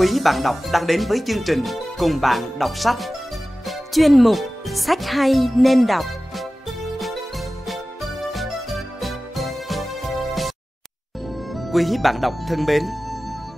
Quý bạn đọc đang đến với chương trình Cùng bạn đọc sách Chuyên mục Sách hay nên đọc Quý bạn đọc thân mến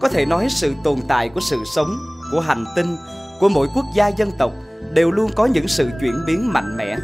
Có thể nói sự tồn tại của sự sống, của hành tinh, của mỗi quốc gia dân tộc đều luôn có những sự chuyển biến mạnh mẽ.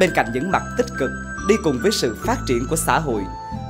Bên cạnh những mặt tích cực đi cùng với sự phát triển của xã hội,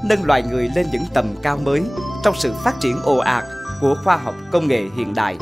nâng loài người lên những tầm cao mới trong sự phát triển ồ ạt của khoa học công nghệ hiện đại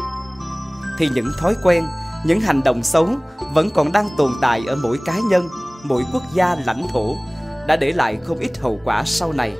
thì những thói quen, những hành động xấu vẫn còn đang tồn tại ở mỗi cá nhân, mỗi quốc gia lãnh thổ đã để lại không ít hậu quả sau này.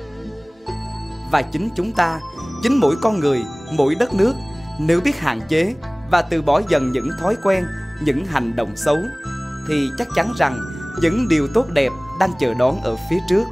Và chính chúng ta, chính mỗi con người, mỗi đất nước nếu biết hạn chế và từ bỏ dần những thói quen, những hành động xấu thì chắc chắn rằng những điều tốt đẹp đang chờ đón ở phía trước.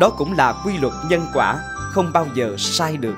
Đó cũng là quy luật nhân quả không bao giờ sai được.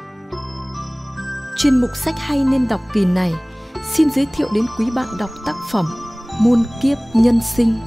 Chuyên mục sách hay nên đọc kỳ này xin giới thiệu đến quý bạn đọc tác phẩm Muôn kiếp nhân sinh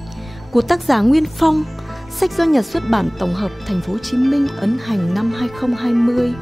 của tác giả Nguyên Phong, sách do nhà xuất bản tổng hợp Thành phố Hồ Chí Minh ấn hành năm 2020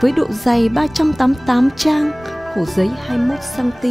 với độ dày 388 trang, khổ giấy 21 cm.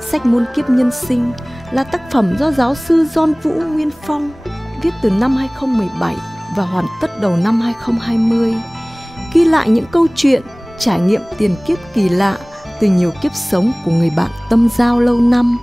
Sách Muôn kiếp nhân sinh là tác phẩm do giáo sư John Vũ Nguyên Phong viết từ năm 2017 và hoàn tất đầu năm 2020, ghi lại những câu chuyện, trải nghiệm tiền kiếp kỳ lạ từ nhiều kiếp sống của người bạn tâm giao lâu năm.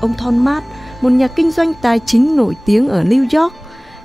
Ông Thomas, một nhà kinh doanh tài chính nổi tiếng ở New York,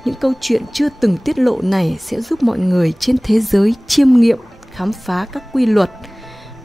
những câu chuyện chưa từng tiết lộ này sẽ giúp mọi người trên thế giới chiêm nghiệm, khám phá các quy luật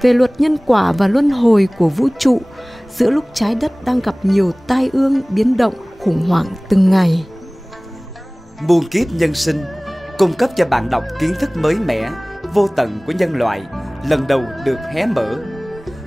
về luật nhân quả và luân hồi của vũ trụ giữa lúc trái đất đang gặp nhiều tai ương biến động khủng hoảng từng ngày. Muôn kiếp nhân sinh cung cấp cho bạn đọc kiến thức mới mẻ, vô tận của nhân loại lần đầu được hé mở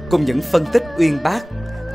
cùng những phân tích uyên bác,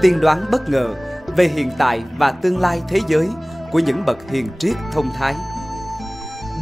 tiên đoán bất ngờ về hiện tại và tương lai thế giới của những bậc hiền triết thông thái.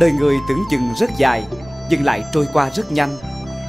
Đời người tưởng chừng rất dài, nhưng lại trôi qua rất nhanh,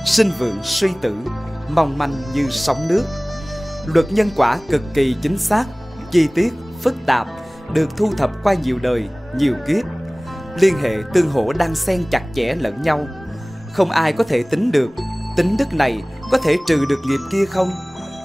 sinh vượng suy tử, mong manh như sóng nước. Luật nhân quả cực kỳ chính xác, chi tiết, phức tạp, được thu thập qua nhiều đời, nhiều kiếp. Liên hệ tương hỗ đang xen chặt chẽ lẫn nhau. Không ai có thể tính được tính đức này có thể trừ được nghiệp kia không?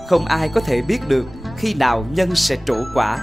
Không ai có thể biết được khi nào nhân sẽ trổ quả.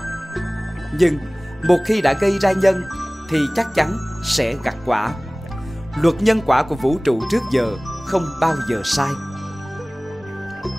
Nhưng một khi đã gây ra nhân thì chắc chắn sẽ gặt quả. Luật nhân quả của vũ trụ trước giờ không bao giờ sai.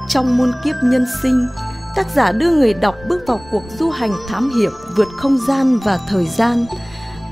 Trong muôn kiếp nhân sinh, tác giả đưa người đọc bước vào cuộc du hành thám hiểm vượt không gian và thời gian.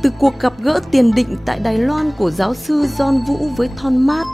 Từ cuộc gặp gỡ tiền định tại Đài Loan của giáo sư John Vũ với Thomas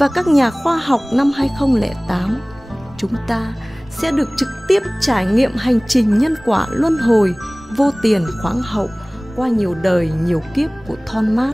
và các nhà khoa học năm 2008, chúng ta sẽ được trực tiếp trải nghiệm hành trình nhân quả luân hồi vô tiền khoáng hậu qua nhiều đời nhiều kiếp của Thon Mát,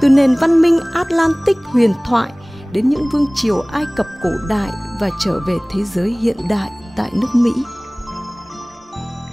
từ nền văn minh Atlantic huyền thoại đến những vương triều Ai Cập cổ đại và trở về thế giới hiện đại tại nước Mỹ.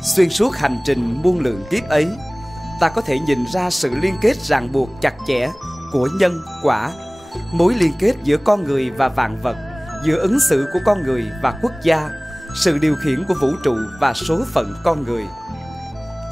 Xuyên suốt hành trình muôn lượng kiếp ấy, ta có thể nhìn ra sự liên kết ràng buộc chặt chẽ của nhân quả mối liên kết giữa con người và vạn vật, giữa ứng xử của con người và quốc gia, sự điều khiển của vũ trụ và số phận con người.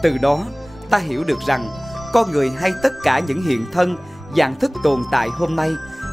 Từ đó, ta hiểu được rằng con người hay tất cả những hiện thân, dạng thức tồn tại hôm nay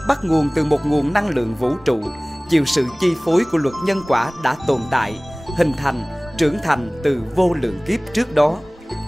bắt nguồn từ một nguồn năng lượng vũ trụ chịu sự chi phối của luật nhân quả đã tồn tại, hình thành, trưởng thành từ vô lượng kiếp trước đó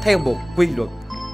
theo một quy luật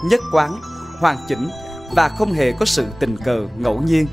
nhất quán, hoàn chỉnh và không hề có sự tình cờ ngẫu nhiên.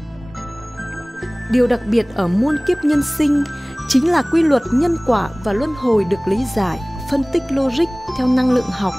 Điều đặc biệt ở muôn kiếp nhân sinh chính là quy luật nhân quả và luân hồi được lý giải, phân tích logic theo năng lượng học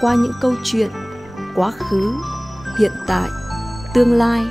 qua những câu chuyện quá khứ, hiện tại, tương lai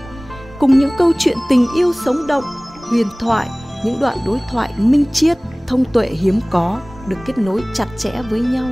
cùng những câu chuyện tình yêu sống động, huyền thoại, những đoạn đối thoại minh triết, thông tuệ hiếm có được kết nối chặt chẽ với nhau,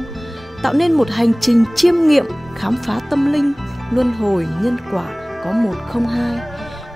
tạo nên một hành trình chiêm nghiệm, khám phá tâm linh, luân hồi nhân quả có một không hai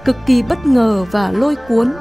cực kỳ bất ngờ và lôi cuốn.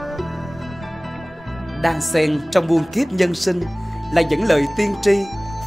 Đang xen trong muôn kiếp nhân sinh là những lời tiên tri,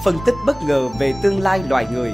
phân tích bất ngờ về tương lai loài người,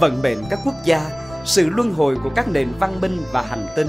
vận mệnh các quốc gia, sự luân hồi của các nền văn minh và hành tinh.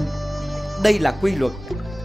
Đây là quy luật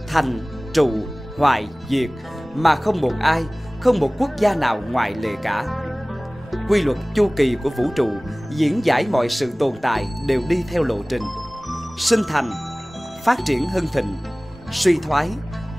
thành, trụ, hoại, diệt mà không một ai, không một quốc gia nào ngoại lệ cả. Quy luật chu kỳ của vũ trụ diễn giải mọi sự tồn tại đều đi theo lộ trình. Sinh thành phát triển hưng thịnh, suy thoái,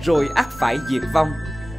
rồi ắt phải diệt vong.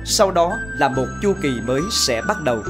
sau đó là một chu kỳ mới sẽ bắt đầu.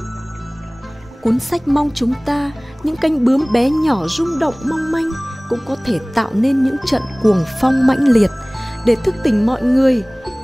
Cuốn sách mong chúng ta, những cánh bướm bé nhỏ rung động mong manh cũng có thể tạo nên những trận cuồng phong mãnh liệt để thức tỉnh mọi người,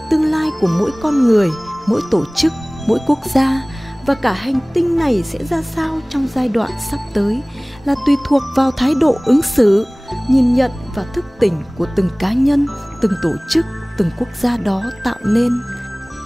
tương lai của mỗi con người, mỗi tổ chức, mỗi quốc gia và cả hành tinh này sẽ ra sao trong giai đoạn sắp tới là tùy thuộc vào thái độ ứng xử, nhìn nhận và thức tỉnh của từng cá nhân, từng tổ chức, từng quốc gia đó tạo nên.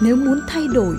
Nếu muốn thay đổi,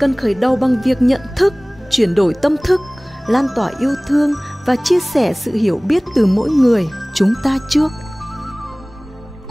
cần khởi đầu bằng việc nhận thức, chuyển đổi tâm thức, lan tỏa yêu thương và chia sẻ sự hiểu biết từ mỗi người chúng ta trước.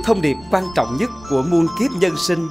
Thông điệp quan trọng nhất của muôn kiếp nhân sinh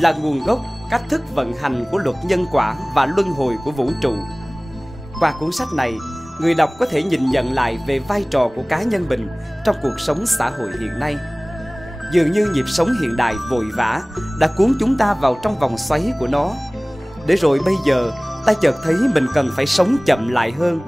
là nguồn gốc cách thức vận hành của luật nhân quả và luân hồi của vũ trụ. Qua cuốn sách này, người đọc có thể nhìn nhận lại về vai trò của cá nhân mình trong cuộc sống xã hội hiện nay. Dường như nhịp sống hiện đại vội vã đã cuốn chúng ta vào trong vòng xoáy của nó. Để rồi bây giờ, ta chợt thấy mình cần phải sống chậm lại hơn,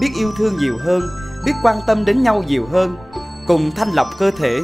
biết yêu thương nhiều hơn, biết quan tâm đến nhau nhiều hơn, cùng thanh lọc cơ thể,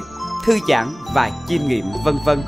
thư giãn và chiêm nghiệm vân vân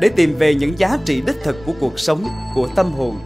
để tìm về những giá trị đích thực của cuộc sống, của tâm hồn.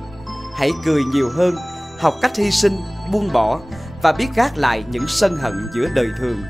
Hãy cười nhiều hơn, học cách hy sinh, buông bỏ và biết gác lại những sân hận giữa đời thường.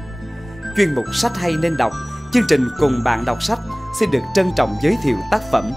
Chuyên mục sách hay nên đọc, chương trình cùng bạn đọc sách xin được trân trọng giới thiệu tác phẩm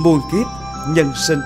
Muôn kiếp nhân sinh.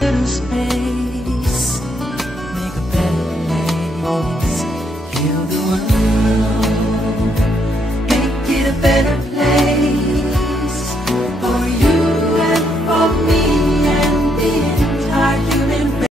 In space, make a better place.